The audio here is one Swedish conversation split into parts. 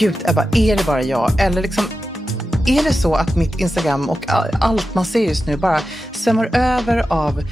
Gud, Ebba, är det bara jag? Eller liksom, är det så att mitt Instagram och allt man ser just nu bara svämmar över av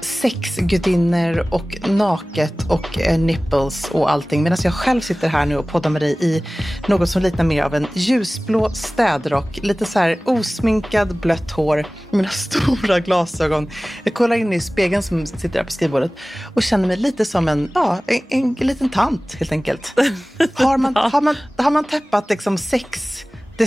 sexgudinnor och naket och eh, nipples och allting. Medan jag själv sitter här nu och poddar med dig i något som liknar mer av en ljusblå städrock. Lite så här osminkad, blött hår, mina stora glasögon. Jag kollar in i spegeln som sitter där på skrivbordet och känner mig lite som en, ja, en, en, en liten tant helt enkelt. Har man, har man, har man täppat liksom sex, det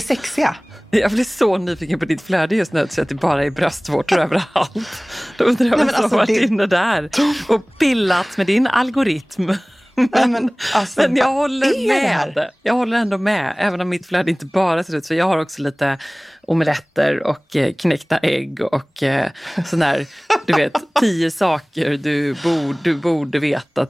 sexiga? Jag blir så nyfiken på ditt flöde just nu så att det bara är bröstvårtor överallt. Då undrar jag vem som alltså, varit det... inne där och pillat med din algoritm. Men, men, alltså, men jag håller med. Jag håller ändå med, även om mitt flöde inte bara ser ut så. Jag har också lite omeletter och eh, knäckta ägg och eh, sån här, du vet, tio saker du, bord, du borde veta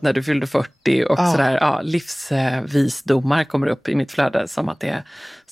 när du fyllde 40 och ah. sådär, ja, livsvisdomar kommer upp i mitt flöde som att det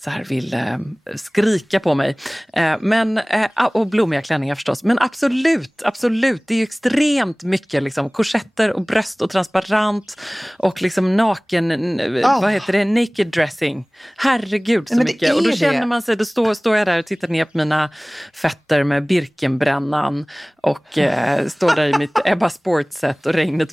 så här vill eh, skrika på mig. Eh, men, eh, och blommiga klänningar förstås. Men absolut, absolut. Det är ju extremt mycket liksom, korsetter och bröst och transparent och liksom naken, oh. vad heter det, naked dressing. Herregud så mycket. Och då känner man sig, då står, står jag där och tittar ner på mina fötter med Birkenbrännan och eh, står där i mitt Ebba Sportset och regnet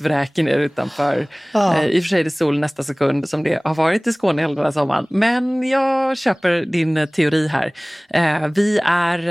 vräker ner utanför. Oh. I och för sig är det sol nästa sekund som det har varit i Skåne hela den här sommaren. Men jag köper din eh, teori här. Eh, vi är,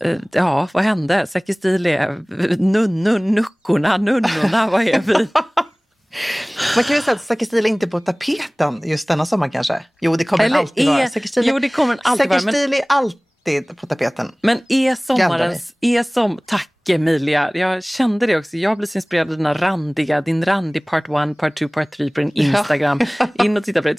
eh, ja vad hände? Säkerstil är nunnun, nuckorna, nunnorna, vad är vi? Man kan väl säga att Säkerstil är inte på tapeten just denna sommar kanske? Jo, det kommer Eller alltid är, vara. Säkerstil, jo, det kommer alltid vara. Men... är alltid på tapeten. Men är sommarens... Är som, tack Emilia, jag kände det också. Jag blir så inspirerad av dina randiga, din randig part 1, part 2, part 3 på din Instagram. Ja. In och titta på det, det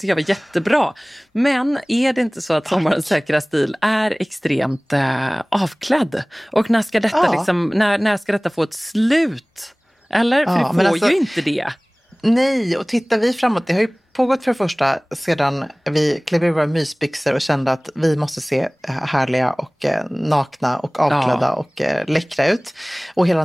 tycker jag var jättebra. Men är det inte så att sommarens säkra stil är extremt äh, avklädd? Och när ska, detta ja. liksom, när, när ska detta få ett slut? Eller? För ja, det får alltså, ju inte det. Nej, och tittar vi framåt, det har ju pågått för det första sedan vi klev ur våra mysbyxor och kände att vi måste se härliga och eh, nakna och avklädda ja. och eh, läckra ut. Och hela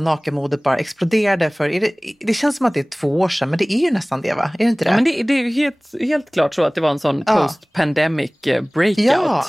nakenmodet bara exploderade för, det, det, känns som att det är två år sedan, men det är ju nästan det va? Är det inte det? Ja, men det, det är helt, helt klart så att det var en sån ja. post-pandemic eh, breakout. Ja.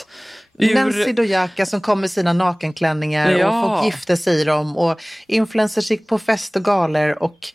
Ur... Nancy Dojaka som kom med sina nakenklänningar ja. och folk gifte sig i dem och influencers gick på fest och galer och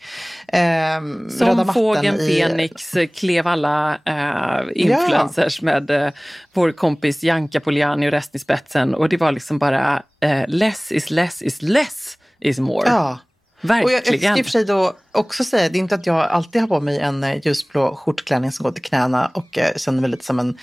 eh, Som fågeln i... Fenix klev alla eh, influencers ja. med eh, vår kompis Janka Poliani och resten i spetsen och det var liksom bara eh, less is less is less is more. Ja. Verkligen. Och jag, jag ska i och för sig då också säga, det är inte att jag alltid har på mig en eh, ljusblå skjortklänning som går till knäna och eh, känner mig lite som en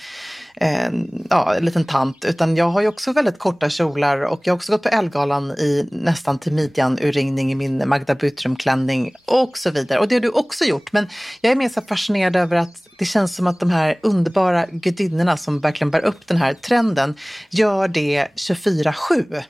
eh, ja, en liten tant. Utan jag har ju också väldigt korta kjolar och jag har också gått på Elgalan i nästan till midjan-urringning i min Magda Butrum-klänning och så vidare. Och det har du också gjort. Men jag är mer så fascinerad över att det känns som att de här underbara gudinnorna som verkligen bär upp den här trenden gör det 24-7.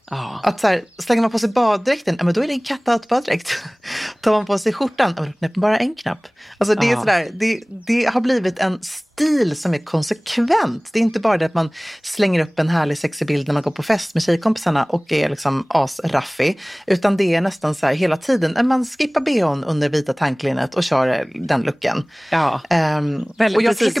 Ja. Att så här, slänger man på sig baddräkten, ja, men då är det en cat-out-baddräkt. Tar man på sig skjortan, ja, då knäpper man bara en knapp. Alltså det, är ja. sådär, det, det har blivit en stil som är konsekvent. Det är inte bara det att man slänger upp en härlig sexig bild när man går på fest med tjejkompisarna och är liksom asraffig. Utan det är nästan så här hela tiden, man skippar bhn under vita tanklinnet och kör den looken. Ja, um, väldigt, och jag precis.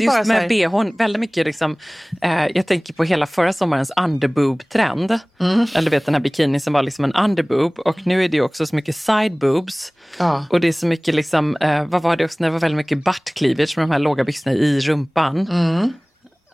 Just med här... bhn, väldigt mycket liksom, eh, jag tänker på hela förra sommarens underboob-trend. Mm. Eller vet den här bikini som var liksom en underboob och nu är det också så mycket side boobs. Ja. Och det är så mycket liksom, eh, vad var det också, när det var väldigt mycket butt cleavage med de här låga byxorna i rumpan. Mm.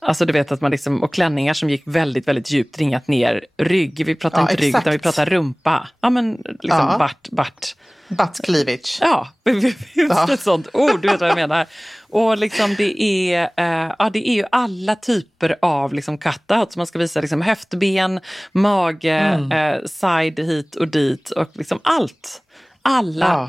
Alltså du vet att man liksom, och klänningar som gick väldigt, väldigt djupt ringat ner rygg. Vi pratar ja, inte rygg utan vi pratar rumpa. Ja men liksom ja. bart, bart. Butt cleavage. Ja, just ja. ett sånt ord, du vet vad jag menar. Och liksom det är, eh, ja, det är ju alla typer av liksom cutouts. Man ska visa liksom höftben, mage, mm. eh, side hit och dit och liksom allt. Alla ja.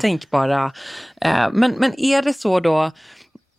tänkbara. Eh, men, men är det så då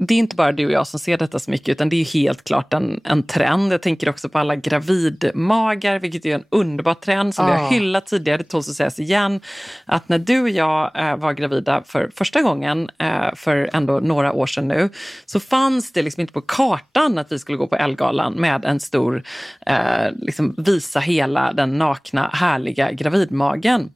det är inte bara du och jag som ser detta så mycket, utan det är helt klart en, en trend. Jag tänker också på alla gravidmagar, vilket är en underbar trend som oh. vi har ah. hyllat tidigare. Det tåls att sägas igen, att när du och jag eh, var gravida för första gången, eh, för ändå några år sedan nu, så fanns det liksom inte på kartan att vi skulle gå på Elgalan med en stor, eh, liksom visa hela den nakna, härliga gravidmagen.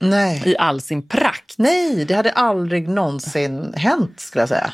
Nej. I all sin prakt. Nej, det hade aldrig någonsin hänt skulle jag säga.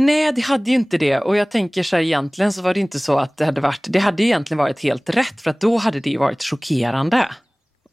Nej, det hade ju inte det. Och jag tänker så här, egentligen så var det inte så att det hade varit, det hade egentligen varit helt rätt för att då hade det ju varit chockerande.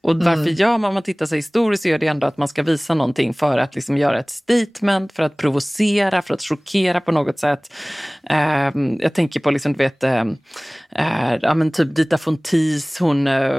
Och varför mm. gör man, om man tittar sig historiskt, så är det ändå att man ska visa någonting för att liksom göra ett statement, för att provocera, för att chockera på något sätt. Eh, jag tänker på, liksom, du vet, eh, ja, men typ Dita Fontis, hon eh,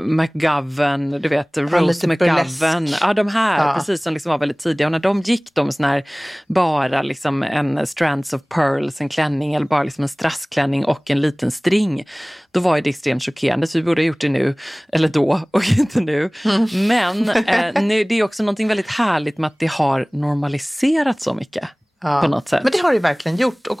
McGovern, du vet, Rose ja, McGovern. Ja, de här, ja. precis, som liksom var väldigt tidiga. Och när de gick, de sån här, bara liksom en strands of pearls, en klänning eller bara liksom en strassklänning och en liten string, då var det extremt chockerande. Så vi borde ha gjort det nu, eller då, och inte nu. Mm. Men eh, nu, det är också något väldigt härligt med att det har normaliserats så mycket. Ja. På något sätt. Men det har det verkligen gjort. Och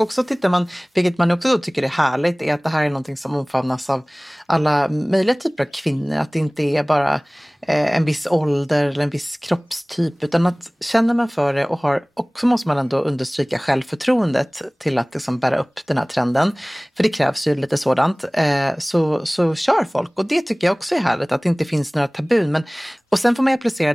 också tittar man, vilket man också tycker är härligt, är att det här är någonting som omfamnas av alla möjliga typer av kvinnor. Att det inte är bara eh, en viss ålder eller en viss kroppstyp. Utan att känner man för det och har, också måste man ändå understryka självförtroendet till att liksom bära upp den här trenden. För det krävs ju lite sådant. Eh, så, så kör folk. Och det tycker jag också är härligt, att det inte finns några tabun. Men, och sen får man applicera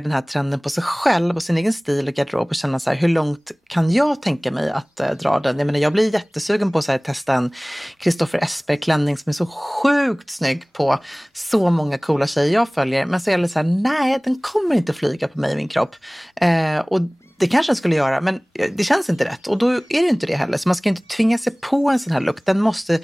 den här trenden på sig själv och sin egen stil och garderob och känna så här, hur långt kan jag tänka mig att eh, dra den? Jag menar, jag blir jättesugen på att testa en Kristoffer Esper-klänning som är så sjukt snygg på så många coola tjejer jag följer. Men så är det så här, nej, den kommer inte flyga på mig i min kropp. Eh, och det kanske den skulle göra, men eh, det känns inte rätt. Och då är det inte det heller. Så man ska inte tvinga sig på en sån här look. Den måste,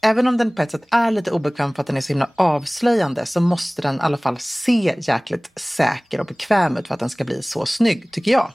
även om den på ett sätt är lite obekväm för att den är så himla avslöjande, så måste den i alla fall se jäkligt säker och bekväm ut för att den ska bli så snygg, tycker jag.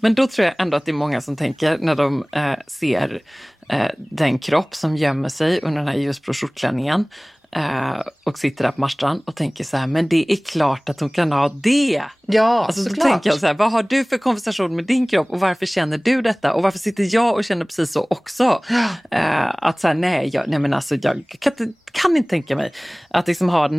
Men då tror jag ändå att det är många som tänker när de eh, ser eh, den kropp som gömmer sig under den här ljusblå skjortklänningen eh, och sitter där på Marstrand och tänker så här, men det är klart att hon kan ha det. Ja, alltså, Då tänker jag så här, vad har du för konversation med din kropp och varför känner du detta? Och varför sitter jag och känner precis så också? Ja. Eh, att så här, nej, jag, nej men alltså jag kan inte, kan inte tänka mig att liksom ha den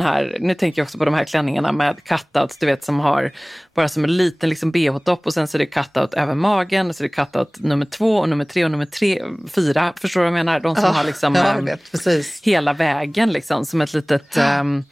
här, nu tänker jag också på de här klänningarna med cutouts, du vet som har bara som en liten liksom bh-topp och sen så är det cutout över magen och så är det cutout nummer två och nummer tre och nummer tre, fyra, förstår du vad jag menar? De som ja, har liksom ja, ehm, vet, hela vägen liksom som ett litet... Um,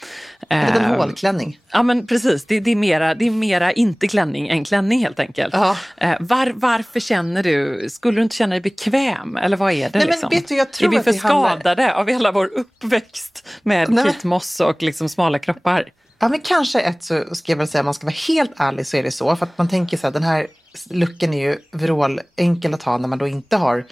en liten uh, hålklänning. Ja men precis, det, det, är mera, det är mera inte klänning än klänning helt enkelt. Uh, var, varför känner du, skulle du inte känna dig bekväm eller vad är det? Nej, liksom? men vet du, jag tror är vi för skadade handlar... av hela vår uppväxt med Nej, Moss och liksom smala kroppar? Ja, men kanske ett så ska jag väl säga, om man ska vara helt ärlig så är det så. För att man tänker så här, den här lucken är ju vrål enkel att ha när man då inte har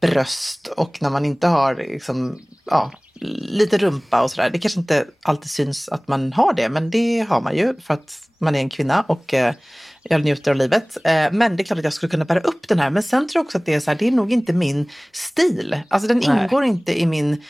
bröst och när man inte har liksom, ja, lite rumpa och sådär. Det kanske inte alltid syns att man har det, men det har man ju för att man är en kvinna och eh, jag njuter av livet. Eh, men det är klart att jag skulle kunna bära upp den här. Men sen tror jag också att det är så här, det är nog inte min stil. Alltså den Nej. ingår inte i min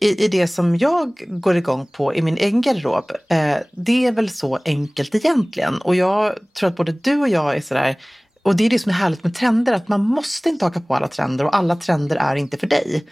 i, i det som jag går igång på i min egen garderob. Eh, det är väl så enkelt egentligen. Och jag tror att både du och jag är sådär och det är det som är härligt med trender, att man måste inte haka på alla trender och alla trender är inte för dig.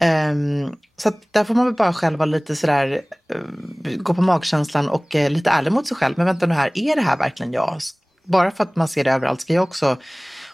Um, så att där får man väl bara själv vara lite sådär, uh, gå på magkänslan och uh, lite ärlig mot sig själv. Men vänta nu här, är det här verkligen jag? Bara för att man ser det överallt ska jag också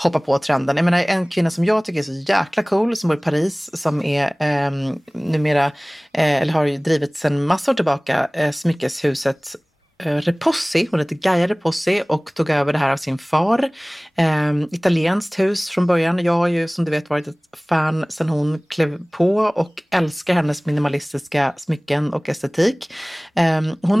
hoppa på trenden. Jag menar en kvinna som jag tycker är så jäkla cool som bor i Paris som är eh, numera, eh, eller har ju drivit sedan massor tillbaka, eh, smyckeshuset Repossi, hon heter Gaia Repossi och tog över det här av sin far. Eh, italienskt hus från början. Jag har ju som du vet varit ett fan sedan hon klev på och älskar hennes minimalistiska smycken och estetik. Eh, hon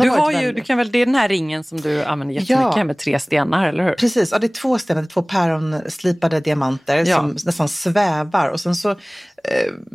har du, har ju, väldigt... du kan väl, det är den här ringen som du använder jättemycket ja, med tre stenar, eller hur? Precis, ja, det är två stenar, det är två päronslipade diamanter ja. som nästan svävar och sen så eh,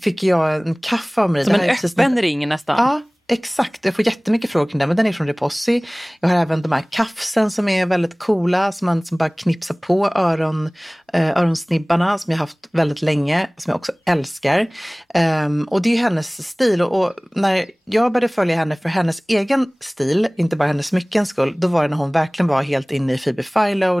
fick jag en kaffe av mig. Som en öppen ring nästan? Ja, Exakt, jag får jättemycket frågor kring den, men den är från Repossi. Jag har även de här kafsen som är väldigt coola, som man som bara knipsar på öron, Eh, öronsnibbarna som jag haft väldigt länge, som jag också älskar. Um, och det är hennes stil och, och, när jag började följa henne för hennes egen stil, inte bara hennes smyckens skull, då var det när hon verkligen var helt inne i Phoebe Philo,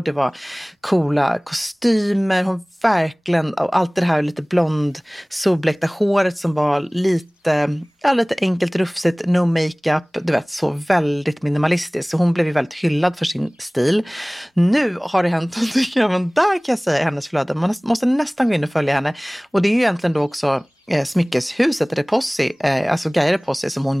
det var coola kostymer, hon verkligen, och allt det här lite blond solblekta håret som var lite, ja, lite enkelt rufsigt, no makeup, du vet så väldigt minimalistiskt. Så hon blev ju väldigt hyllad för sin stil. Nu har det hänt, någonting även där kan jag säga hennes flöde, man måste nästan gå in och följa henne. Och det är ju egentligen då också eh, smyckeshuset Repossi, eh, alltså Gaia Repossi som hon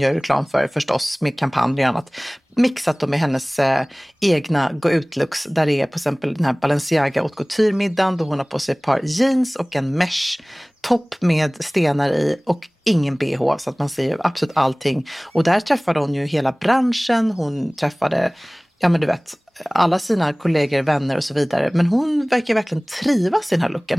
gör reklam för förstås med kampanjer och annat, mixat då med hennes eh, egna gå ut-looks där det är på exempel den här Balenciaga haute couture-middagen då hon har på sig ett par jeans och en mesh topp med stenar i och ingen bh så att man ser absolut allting. Och där träffade hon ju hela branschen, hon träffade, ja men du vet, alla sina kollegor, vänner och så vidare. Men hon verkar verkligen trivas i den här looken.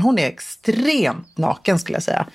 Hon är extremt naken skulle jag säga.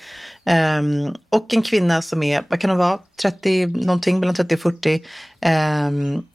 Um, och en kvinna som är, vad kan hon vara, 30 någonting, mellan 30 och 40. Um,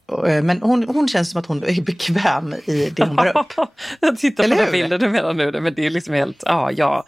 men hon, hon känns som att hon är bekväm i det hon bär upp. jag tittar Eller på den bilden du menar nu, men det är liksom helt, ja, ja,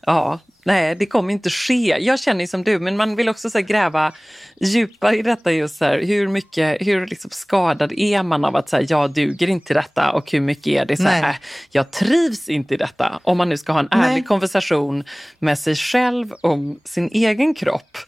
ja, nej, det kommer inte ske. Jag känner som du, men man vill också så gräva djupare i detta just så här, hur mycket, hur liksom skadad är man av att säga jag duger inte i detta och hur mycket är det så här, äh, jag trivs inte i detta. Om man nu ska ha en ärlig nej. konversation med sig själv om sin egen kropp.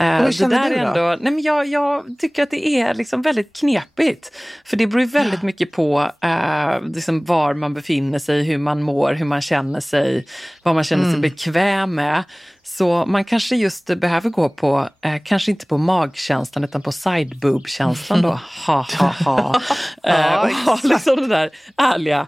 Eh, hur känner det där du då? Ändå, nej men jag, jag, tycker att det är liksom väldigt knepigt. För det beror väldigt ja. mycket på eh, liksom var man befinner sig, hur man mår, hur man känner sig, vad man känner mm. sig bekväm med. Så man kanske just behöver gå på, eh, kanske inte på magkänslan utan på sideboob-känslan då. Ha, ha, ha. eh, och ha liksom den där ärliga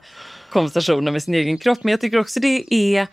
konversationen med sin egen kropp. Men jag tycker också det är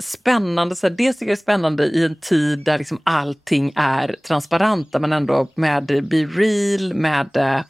spännande. Så här, dels tycker jag det är spännande i en tid där liksom allting är transparent, men ändå med Be Real, med eh,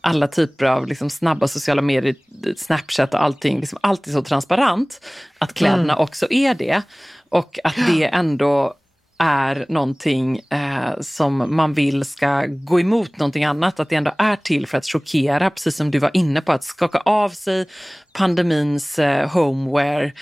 alla typer av liksom snabba sociala medier, Snapchat och allting. Liksom, allt är så transparent, att kläderna mm. också är det. Och att det ändå är någonting eh, som man vill ska gå emot någonting annat. Att det ändå är till för att chockera, precis som du var inne på, att skaka av sig pandemins eh, homeware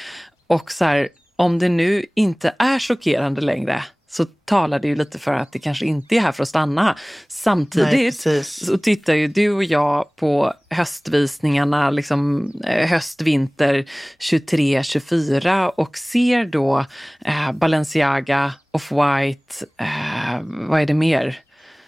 och så här, om det nu inte är chockerande längre så talar det ju lite för att det kanske inte är här för att stanna. Samtidigt Nej, så tittar ju du och jag på höstvisningarna, liksom eh, höst-vinter 23-24 och ser då eh, Balenciaga, Off-White, eh, vad är det mer?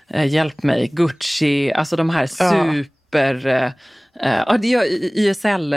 Eh, hjälp mig, Gucci, alltså de här super... Ja. Ja, det gör YSL,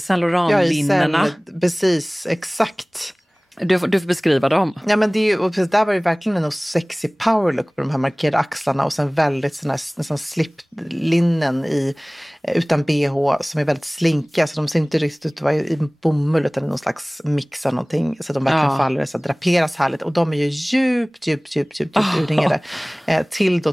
Saint Laurent-linnena. Precis, exakt. Du får, du får beskriva dem. Ja, men det är och där var det verkligen en sexy power look på de här markerade axlarna och sen väldigt sån här, nästan sliplinnen i Eh, utan bh som är väldigt slinkiga. Så de ser inte riktigt ut att vara i bomull utan i någon slags mix av någonting. Så att de verkligen ja. faller så att draperas härligt. Och de är ju djupt, djupt, djupt, djupt, djupt urringade. Eh, till då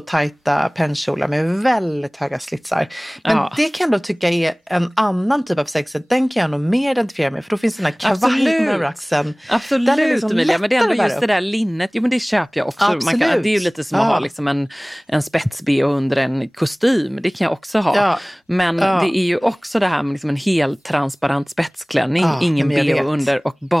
tajta pennkjolar med väldigt höga slitsar. Men ja. det kan jag då tycka är en annan typ av sexet. Den kan jag nog mer identifiera med. För då finns den här kavajen över axeln. Absolut liksom Emilia, men det är ändå just det där linnet. Jo men det köper jag också. Man kan, det är ju lite som att ha liksom en, en spets-bh under en kostym. Det kan jag också ha. Ja. Men men ja. det är ju också det här med liksom en helt transparent spetsklänning, ja, ingen bh under och bara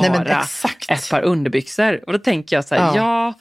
Nej, ett par underbyxor. Och då tänker jag så här, ja, ja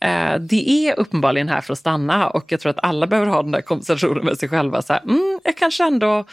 eh, det är uppenbarligen här för att stanna och jag tror att alla behöver ha den där konversationen med sig själva. Så här, mm, jag kanske ändå,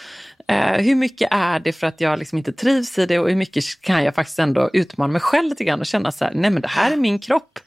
eh, hur mycket är det för att jag liksom inte trivs i det och hur mycket kan jag faktiskt ändå utmana mig själv lite grann och känna så här, nej men det här är min kropp.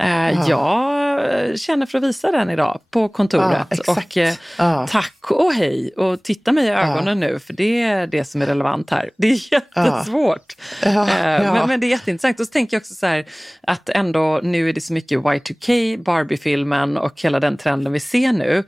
Eh, jag känner för att visa den idag på kontoret. Ja, och eh, ja. tack och hej och titta mig i ögonen ja. nu för det är det som är relevant här. Det är jättesvårt. Eh, men, men, det är jätteintressant. Och så tänker jag också så här att ändå nu är det så mycket Y2K, Barbie-filmen och hela den trenden vi ser nu.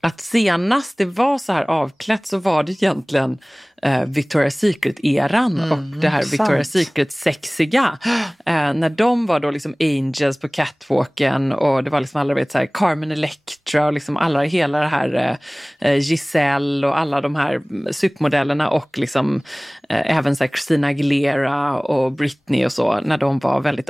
att senast det var så här avklätt så var det egentligen eh, Victoria's Secret-eran mm, och det här sant. Victoria's Secret-sexiga. Eh, när de var då liksom angels på catwalken och det var liksom alla vet så här Carmen Electra och liksom alla, hela det här eh, Giselle och alla de här supermodellerna och liksom eh, även så här Christina Aguilera och Britney och så när de var väldigt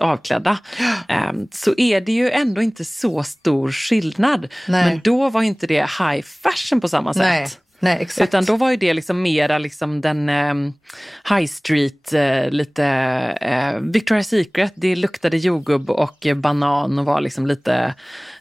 avklädda. Ehm, så är det ju ändå inte så stor skillnad. Nej. Men då var inte det high fashion på samma sätt. Nej. Nej, exakt. Utan då var ju det liksom mera liksom den eh, high street, eh, lite eh, Victoria's Secret. Det luktade jordgubb och banan och var liksom lite,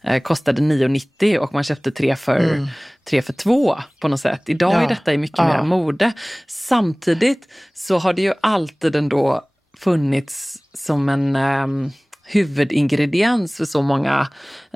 eh, kostade 9,90 och man köpte tre för, mm. tre för två på något sätt. Idag ja. är detta mycket ja. mer mode. Samtidigt så har det ju alltid ändå funnits som en ehm, huvudingrediens för så många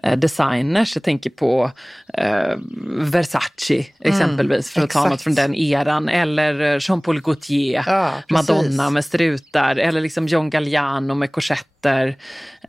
eh, designers. Jag tänker på eh, Versace exempelvis, för att exakt. ta något från den eran. Eller eh, Jean-Paul Gaultier, ja, Madonna med strutar. Eller liksom John Galliano med korsetter.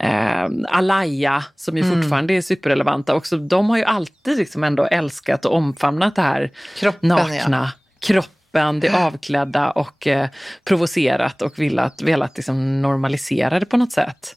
Eh, Alaya, som ju mm. fortfarande är superrelevanta. Också, de har ju alltid liksom ändå älskat och omfamnat det här Kroppen, nakna. Ja. Kroppen det avklädda och eh, provocerat och velat, velat liksom normalisera det på något sätt.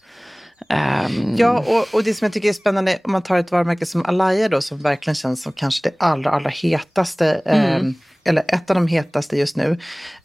Um... Ja, och, och det som jag tycker är spännande, om man tar ett varumärke som Alaya då, som verkligen känns som kanske det allra, allra hetaste, mm. eh, eller ett av de hetaste just nu,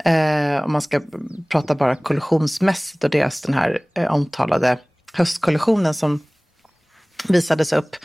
eh, om man ska prata bara kollektionsmässigt och deras den här eh, omtalade höstkollektionen som visades upp.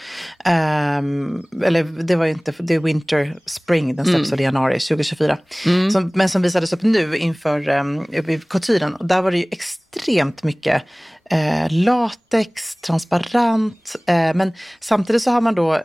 Um, eller det var inte, det är Winter Spring, den släpps mm. i januari 2024. Mm. Som, men som visades upp nu inför um, couturen. Och där var det ju extremt mycket eh, latex, transparent. Eh, men samtidigt så har man då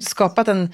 skapat en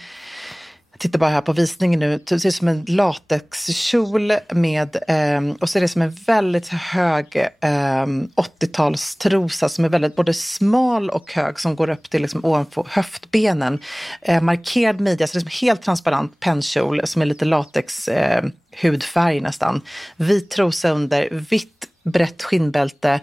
tittar bara här på visningen nu, det ser ut som en latexkjol med, eh, och så är det som en väldigt hög eh, 80-talstrosa som är väldigt både smal och hög som går upp till liksom ovanför höftbenen. Eh, markerad midja, så det är som helt transparent pennkjol som är lite latex eh, hudfärg nästan. Vit trosa under, vitt brett skinnbälte,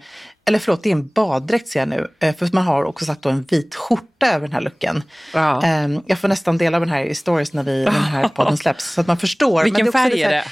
eller förlåt, det är en baddräkt ser jag nu. Eh, för man har också satt en vit skjorta över den här looken. Wow. Ehm, jag får nästan dela den här i stories när vi, den här podden släpps. Så att man förstår. Vilken färg är det?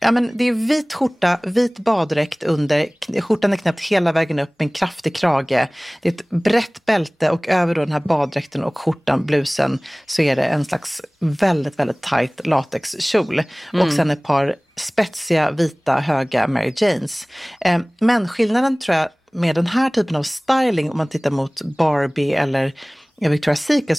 Ja, men det är vit skjorta, vit baddräkt under. Skjortan är knäppt hela vägen upp med en kraftig krage. Det är ett brett bälte och över då den här baddräkten och skjortan, blusen, så är det en slags väldigt, väldigt tight latexkjol. Mm. Och sen ett par spetsiga, vita, höga Mary Janes. Ehm, men skillnaden tror jag med den här typen av styling, om man tittar mot Barbie eller Victoria's Secret,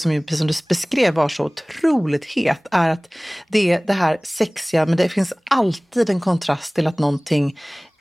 som ju precis som du beskrev var så otroligt het, är att det är det här sexiga, men det finns alltid en kontrast till att någonting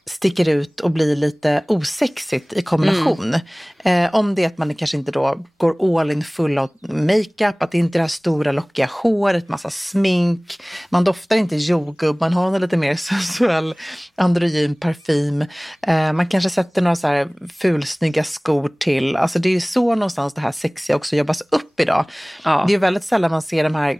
sticker ut och blir lite osexigt i kombination. Mm. Eh, om det är att man kanske inte då går all in full av makeup, att det inte är det här stora lockiga håret, massa smink, man doftar inte jordgubb, man har en lite mer sensuell androgyn parfym. Eh, man kanske sätter några så här fulsnygga skor till. Alltså det är ju så någonstans det här sexiga också jobbas upp idag. Ja. Det är väldigt sällan man ser de här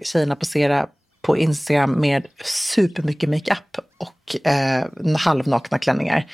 tjejerna posera på Instagram med supermycket makeup och eh, halvnakna klänningar.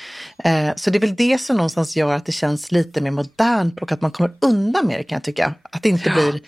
Eh, så det är väl det som någonstans gör att det känns lite mer modernt och att man kommer undan det kan jag tycka. Att det inte ja. blir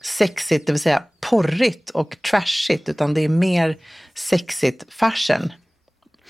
sexigt, det vill säga porrigt och trashigt, utan det är mer sexigt fashion.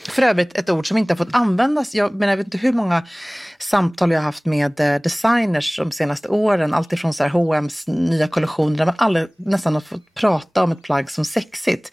För övrigt ett ord som inte har fått användas. Jag, men jag vet inte hur många samtal jag har haft med eh, designers de senaste åren. Alltifrån så här H&M's nya kollektioner där man aldrig nästan har fått prata om ett plagg som sexigt.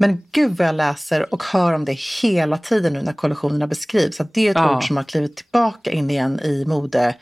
Men gud vad jag läser och hör om det hela tiden nu när kollektionerna beskrivs. Att det är ett ja. ord som har klivit tillbaka in igen i mode,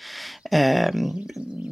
eh,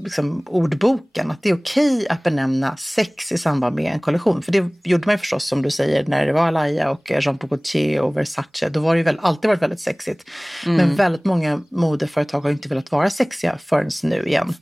liksom ordboken. Att det är okej att benämna sex i samband med en kollektion. För det gjorde man ju förstås som du säger när det var Alaya och Jean Paul Gaultier och Versace. Då var det ju väl, alltid varit väldigt sexigt. Mm. Men väldigt många modeföretag har inte velat vara sexiga förrän nu igen.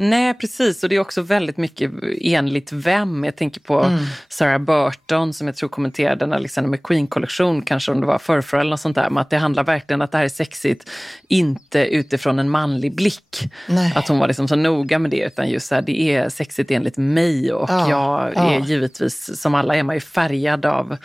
Nej, precis. Och det är också väldigt mycket enligt vem. Jag tänker på mm. Sarah Burton som jag tror kommenterade den Alexander McQueen-kollektion, kanske om det var förrförra eller något sånt där, men att det handlar verkligen att det här är sexigt, inte utifrån en manlig blick. Nej. Att hon var liksom så noga med det, utan just så här, det är sexigt enligt mig och ja, jag är ja. givetvis, som alla är man ju färgad av,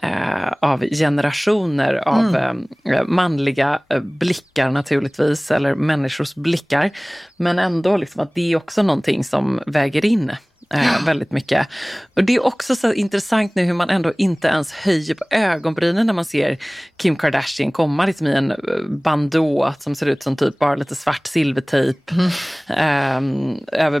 eh, av generationer av mm. eh, manliga eh, blickar naturligtvis, eller människors blickar. Men ändå liksom att det är också någonting som väger in Eh, väldigt mycket. Och det är också så intressant nu hur man ändå inte ens höjer på ögonbrynen när man ser Kim Kardashian komma liksom i en eh, bandå som ser ut som typ bara lite svart silvertejp mm. eh, över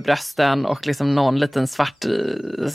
brösten och liksom någon liten svart eh,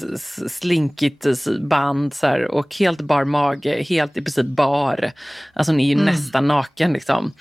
slinkigt band så här, och helt bar mage, helt i princip bar. Alltså hon är ju mm. nästan naken liksom.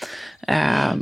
Eh,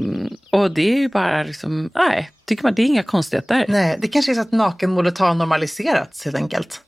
och det är ju bara liksom, nej, tycker man det är inga konstigheter. Nej, det kanske är så att nakenmodet har normaliserats helt enkelt.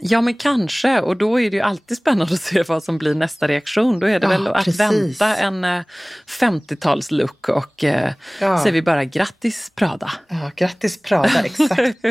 Ja, men kanske. Och då är det ju alltid spännande att se vad som blir nästa reaktion. Då är det ja, väl att precis. vänta en 50-talslook eh, och eh, ja. säger vi bara grattis Prada. Ja, grattis Prada, exakt.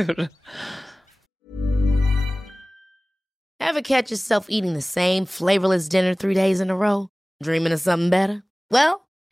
Have catch yourself eating the same flavorless dinner three days in a row? Dreaming of something better? Well,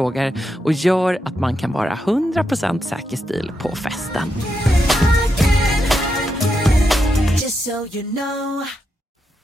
frågor och gör att man kan vara 100% säker stil på festen.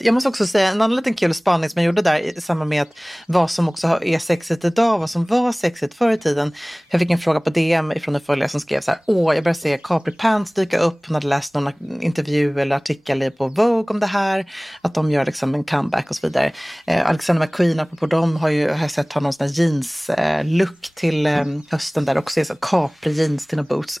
Jag måste också säga en annan liten kul spaning som jag gjorde där i samband med att vad som också är sexigt idag, vad som var sexigt förr i tiden. Jag fick en fråga på DM från en följare som skrev så här, åh, jag började se Capri Pants dyka upp. Hon hade läst någon intervju eller artikel på Vogue om det här, att de gör liksom en comeback och så vidare. Eh, Alexander McQueen, apropå dem, har ju har jag sett har någon sån här jeans-look eh, till eh, hösten där också är så Capri jeans till några boots.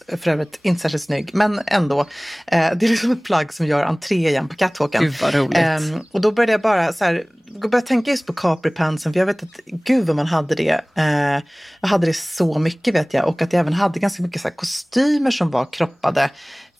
För övrigt inte särskilt snygg, men ändå. Eh, det är liksom ett plagg som gör entré igen på catwalken. Gud vad roligt. Och då började jag bara så här, började tänka just på Capri-pantsen, för jag vet att gud vad man hade det. Uh, jag hade det så mycket vet jag. Och att jag även hade ganska mycket så här, kostymer som var kroppade.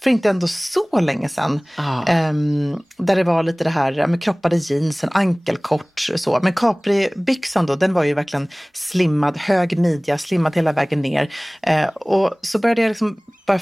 För inte ändå så länge sedan. Ah. Um, där det var lite det här med kroppade jeans, en ankelkort så. Men Capri-byxan då, den var ju verkligen slimmad, hög midja, slimmad hela vägen ner. Uh, och så började jag liksom bara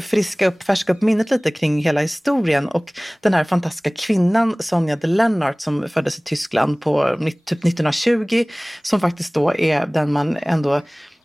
friska upp, färska upp minnet lite kring hela historien och den här fantastiska kvinnan Sonja de Lennart som föddes i Tyskland på typ 1920 som faktiskt då är den man ändå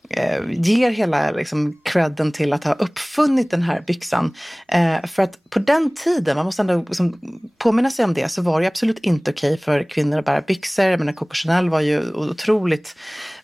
eh, ger hela liksom, credden till att ha uppfunnit den här byxan. Eh, för att på den tiden, man måste ändå liksom, påminna sig om det, så var det absolut inte okej för kvinnor att bära byxor. Jag menar, Coco Chanel var ju otroligt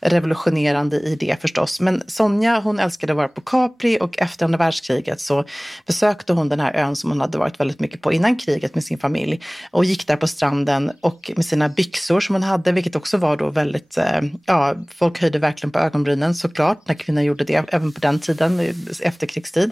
revolutionerande i det förstås. Men Sonja hon älskade att vara på Capri och efter andra världskriget så besökte hon den här ön som hon hade varit väldigt mycket på innan kriget med sin familj och gick där på stranden och med sina byxor som hon hade, vilket också var då väldigt, eh, ja, folk höjde verkligen på ögonbrynen såklart när kvinnor gjorde det, även på den tiden, efterkrigstid.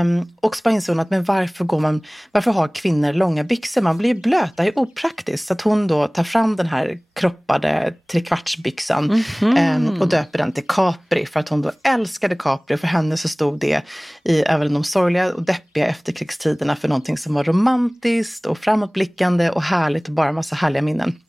Um, och så insåg hon att men varför, går man, varför har kvinnor långa byxor? Man blir ju blöt, det är opraktiskt. Så att hon då tar fram den här kroppade trekvartsbyxan mm -hmm. um, och döper den till Capri för att hon då älskade Capri. För henne så stod det i även de sorgliga och deppiga efterkrigstiderna för någonting som var romantiskt och framåtblickande och härligt och bara massa härliga minnen.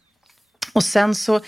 Och sen så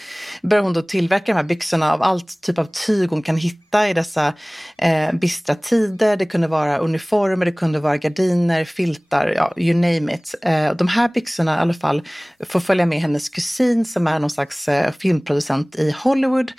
börjar hon då tillverka de här byxorna av allt typ av tyg hon kan hitta i dessa eh, bistra tider. Det kunde vara uniformer, det kunde vara gardiner, filtar, ja, you name it. Eh, de här byxorna i alla fall får följa med hennes kusin som är någon slags eh, filmproducent i Hollywood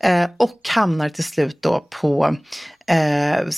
eh, och hamnar till slut då på eh,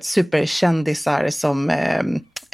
superkändisar som eh,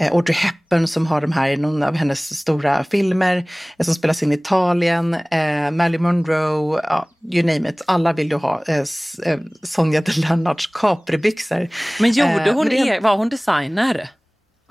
Audrey Hepburn som har de här i någon av hennes stora filmer eh, som spelas in i Italien. Eh, Marilyn Monroe, ja, you name it. Alla vill ju ha eh, eh Sonja de Lennarts Capri-byxor. Men gjorde hon eh, det? Var hon designer?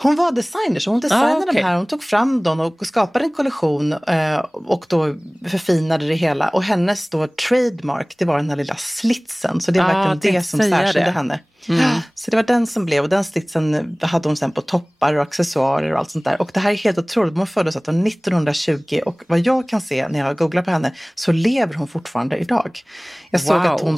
Hon var designer, så hon designade ah, okay. de här. Hon tog fram dem och skapade en kollektion eh, och då förfinade det hela. Och hennes då trademark, det var den här lilla slitsen. Så det är ah, verkligen det som särskilde det. henne. Mm. Så det var den som blev och den slitsen hade hon sen på toppar och accessoarer och allt sånt där. Och det här är helt otroligt. Hon föddes 1920 och vad jag kan se när jag googlar på henne så lever hon fortfarande idag. Jag såg wow. att hon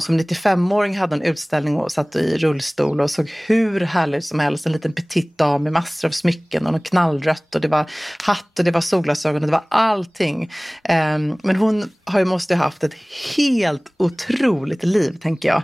som 95-åring hade en utställning och satt i rullstol och såg hur härligt som helst. En liten petit dam med massor av smycken och något knallrött och det var hatt och det var solglasögon och det var allting. Um, men hon har ju, måste ha haft ett helt otroligt liv, tänker jag.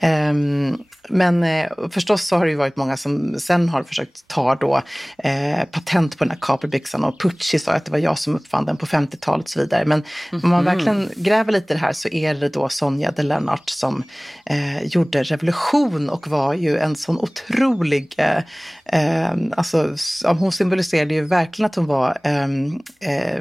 Ehm, men eh, förstås så har det ju varit många som sen har försökt ta då eh, patent på den här Capri-byxan och Pucci sa att det var jag som uppfann den på 50-talet och så vidare. Men mm -hmm. om man mhm. verkligen gräver lite i det här så är det då Sonja de Lennart som eh, gjorde revolution och var ju en sån otrolig, eh, eh alltså hon symboliserade ju verkligen att hon var ehm, eh,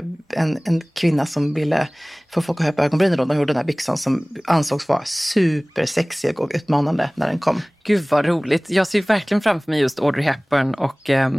en, en kvinna som ville få folk att höja på ögonbrynen då. De gjorde den här byxan som ansågs vara supersexig och utmanande när den kom. Gud vad roligt. Jag ser verkligen framför mig just Audrey Hepburn och eh,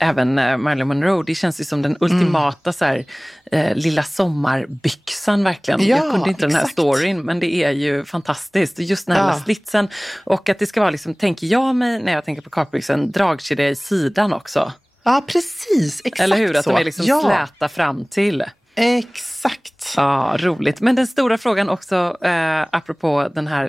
även eh, Marilyn Monroe. Det känns ju som den ultimata mm. så här, eh, lilla sommarbyxan verkligen. Ja, jag kunde inte exakt. den här storyn men det är ju fantastiskt. Just den här ja. slitsen och att det ska vara, liksom, tänker jag mig när jag tänker på kapbyxan, dragkedja i sidan också. Ja, precis. Exakt Eller hur? Att så. de är liksom ja. släta fram till. Exakt. Ja, roligt. Men den stora frågan också, eh, apropå den här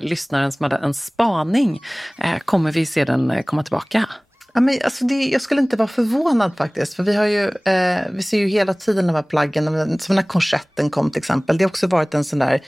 lyssnaren som hade en spaning. Eh, kommer vi se den eh, komma tillbaka? Ja, men alltså det, jag skulle inte vara förvånad faktiskt. För vi, har ju, eh, vi ser ju hela tiden de här plaggen, som när korsetten kom till exempel. Det har också varit en sån där,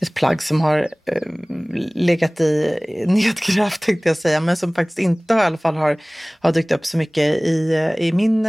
ett plagg som har eh, legat i nedgrävt tänkte jag säga. Men som faktiskt inte i alla fall har, har dykt upp så mycket i, eh, i min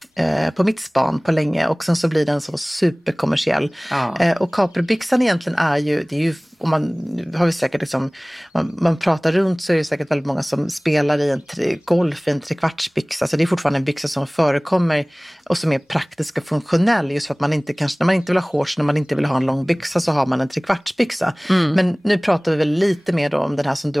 eh, på mitt span på länge och sen så blir den så superkommersiell. Ja. Eh, och Capri-byxan egentligen är ju, det är ju och man har ju säkert liksom, man, man, pratar runt så är det säkert väldigt många som spelar i en tre, golf i en trekvartsbyxa. Så det är fortfarande en byxa som förekommer och som är praktisk och funktionell. Just för att man inte kanske, när man inte vill ha shorts, när man inte vill ha en lång byxa så har man en trekvartsbyxa. Mm. Men nu pratar vi väl lite mer om den här som du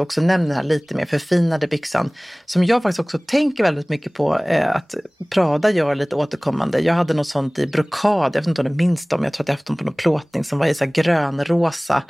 också nämner, här lite mer förfinade byxan. Som jag faktiskt också tänker väldigt mycket på eh, att Prada gör lite återkommande. Jag hade något sånt i brokad, jag vet inte om du minns dem, jag tror att jag haft dem på någon plåtning som var i så grönrosa.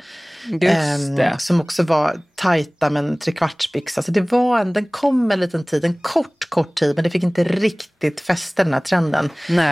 Eh, som också var tajta men trekvartsbyxa. Så det var en, den kom en liten tid, en kort, kort tid, men det fick inte riktigt fästa den här trenden.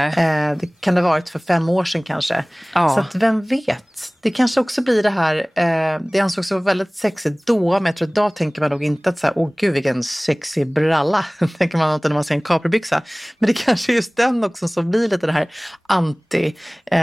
Eh, det kan det ha varit för fem år sedan kanske. Ja. Så att vem vet? Det kanske också blir det här, eh, det ansågs vara väldigt sexigt då, men jag tror att idag tänker man nog inte att så här, åh gud vilken sexig bralla, tänker man inte när man ser en capribyxa. Men det kanske är just den också som blir lite det här anti, eh,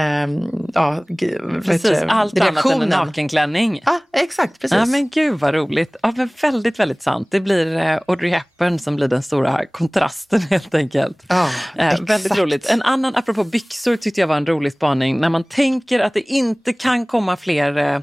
ja, Precis, allt annat än en nakenklänning. Ja, exakt, precis. Ja, men gud vad roligt. Ja, men väldigt, väldigt sant. Det blir eh, Audrey Hepburn som blir den stora kontrasten helt enkelt. Ja, eh, väldigt roligt. En annan, apropå byxor, tyckte jag var en rolig spaning. När man tänker att det inte kan komma fler eh,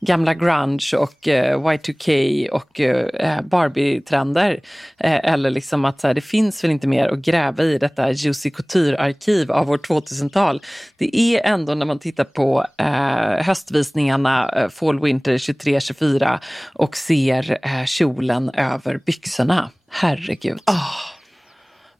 gamla grunge och eh, Y2K och eh, eh, Barbie-trender. Eh, eller liksom att så här, det finns väl inte mer att gräva i detta juicy couture-arkiv av vår 2000-tal. Det är ändå när man tittar på eh, höstvisningarna eh, Fall Winter 23-24 och ser eh, kjolen över byxorna. Herregud. Oh.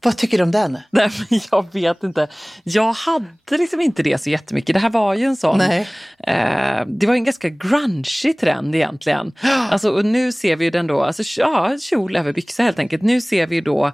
Vad tycker du om den? Nej, men jag vet inte. Jag hade liksom inte det så jättemycket. Det här var ju en sån... Nej. Eh, det var en ganska grungy trend egentligen. Alltså, och nu ser vi ju den då, alltså ja, kjol över byxa helt enkelt. Nu ser vi ju då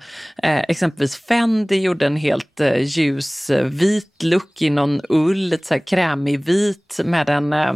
eh, exempelvis Fendi gjorde en helt eh, ljus eh, look i någon ull, lite så här krämig vit med en eh,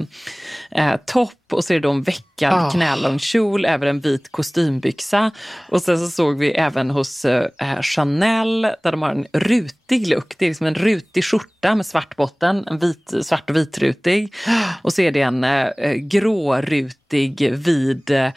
eh topp och så är det då en veckad oh. knälång kjol över en vit kostymbyxa. Och sen så såg vi även hos eh, Chanel där de har en rutig look. Det är liksom en rutig skjorta med svart botten, en vit, svart och vitrutig. Och så är det en eh, grårutig vid eh,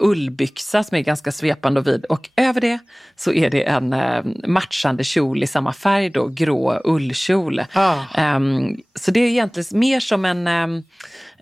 ullbyxa som är ganska svepande och vid. Och över det så är det en eh, matchande kjol i samma färg då, grå ullkjol. Oh. Um, så det är egentligen mer som en um,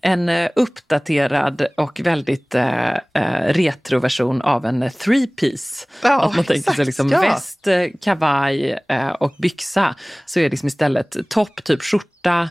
en eh, uppdaterad och väldigt eh, eh, retroversion av en three piece. Ja, att man tänker sig liksom ja. väst, eh, kavaj eh, och byxa. Så är det liksom istället topp, typ skjorta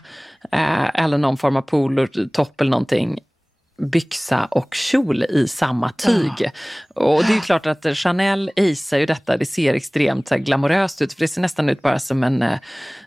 eh, eller någon form av polo, topp eller någonting byxa och kjol i samma tyg. Ja. Och det är klart att Chanel acear ju detta, det ser extremt så glamoröst ut för det ser nästan ut bara som en, äh,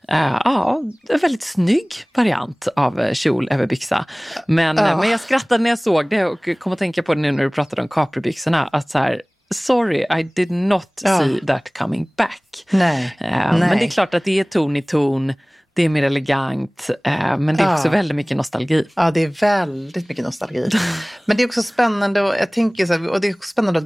ja, en väldigt snygg variant av kjol över byxa. Men, ja. men jag skrattade när jag såg det och kom att tänka på det nu när du pratade om capribyxorna, att så här, sorry, I did not ja. see that coming back. Nej. Äh, Nej. Men det är klart att det är ton i ton det är mer elegant, eh, men det är också väldigt mycket nostalgi. Ja, det är väldigt mycket nostalgi. men det är också spännande och jag tänker så här, och det är också spännande att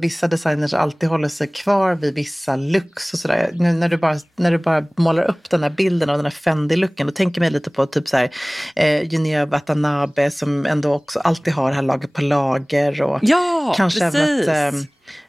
vissa designers alltid håller sig kvar vid vissa looks och sådär. Nu när du, bara, när du bara målar upp den här bilden av den här Fendi-looken, då tänker man lite på typ så här eh, Junio Watanabe som ändå också alltid har det här lager på lager och ja, kanske precis. även att eh,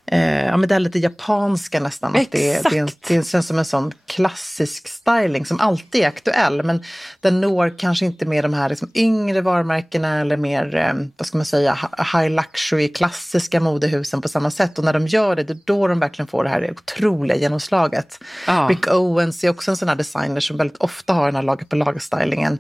Eh, ja, men det är lite japanska nästan. Att det, det, det känns som en sån klassisk styling som alltid är aktuell. Men den når kanske inte med de här liksom, yngre varumärkena eller mer, eh, vad ska man säga, high luxury klassiska modehusen på samma sätt. Och när de gör det, det är då de verkligen får det här otroliga genomslaget. Ja. Rick Owens är också en sån här designer som väldigt ofta har den här lager på lager-stylingen.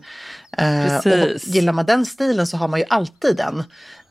Eh, och gillar man den stilen så har man ju alltid den.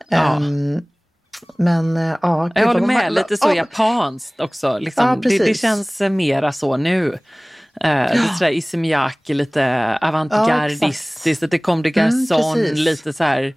Ja. Um, men eh, ja. Jag håller med, man, lite så oh. japanskt också. Liksom. Ja, det, det, känns mera så nu. Uh, ja. Lite sådär lite avantgardistiskt, ja, lite Comme des Garçons, mm, lite så här. Uh,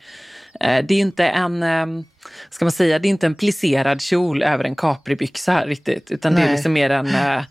det är inte en, um, ska man säga, det är inte en plisserad kjol över en capribyxa riktigt, utan Nej. det är liksom mer en, uh,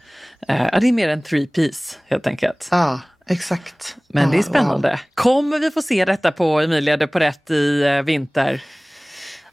det är mer en three piece helt enkelt. Ja, exakt. Men det är spännande. Wow. Kommer vi få se detta på Emilia de Porrett i vinter?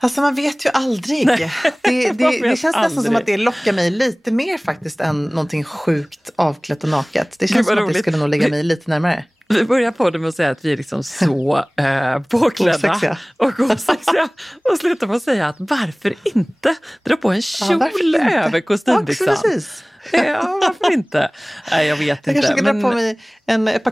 Alltså man vet ju aldrig. Det, det, det känns aldrig. nästan som att det lockar mig lite mer faktiskt än någonting sjukt avklätt och naket. Det känns som roligt. att det skulle nog lägga mig lite närmare. Vi börjar på det med att säga att vi är liksom så eh, påklädda osexiga. och osexiga. Och slutar med att säga att varför inte dra på en kjol ja, över kostymbyxan? Ja, precis. Ja, varför inte? Nej, jag vet jag inte. Jag kanske ska men... dra på mig en, ett par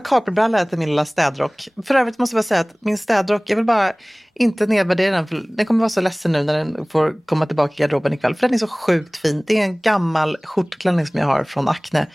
capribrallor till min lilla städrock. För övrigt måste jag säga att min städrock, jag vill bara inte nedvärdera den. För den kommer vara så ledsen nu när den får komma tillbaka i garderoben ikväll. För den är så sjukt fin. Det är en gammal skjortklänning som jag har från Acne.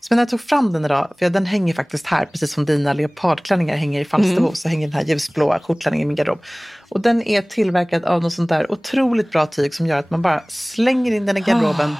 Så när jag tog fram den idag, för den hänger faktiskt här, precis som dina leopardklänningar hänger i Falsterbo, mm. så hänger den här ljusblåa skjortklänningen i min garderob. Och den är tillverkad av något sånt där otroligt bra tyg som gör att man bara slänger in den i garderoben. Oh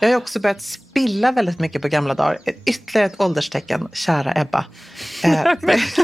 jag har också börjat spilla väldigt mycket på gamla dagar. Ytterligare ett ålderstecken, kära Ebba. Eh,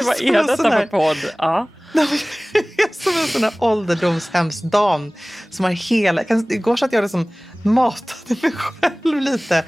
vad är detta för podd? Ja. som en sån här ålderdomshemsdam som har hela... Igår satt jag liksom matade mig själv lite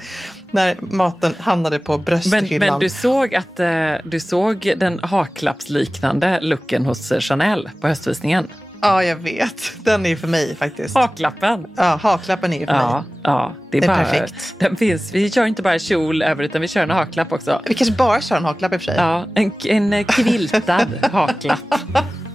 när maten hamnade på brösthyllan. Men, men du såg att eh, du såg den haklappsliknande looken hos Chanel på höstvisningen? Ja, jag vet. Den är för mig faktiskt. Haklappen. Ja, haklappen är ju för ja, mig. Ja, det är, det är bara, perfekt. Den finns. Vi kör inte bara kjol över utan vi kör en haklapp också. Vi kanske bara kör en haklapp i och för sig. Ja, en, en kviltad haklapp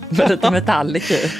med lite metallic i.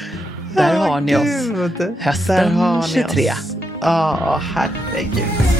Där oh, har ni oss. Hösten har 23. Ja, oh, herregud.